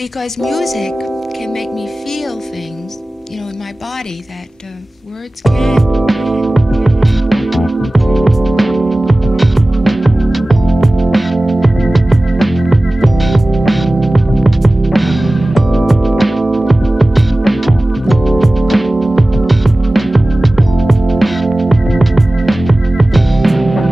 because music can make me feel things, you know, in my body that uh, words can't.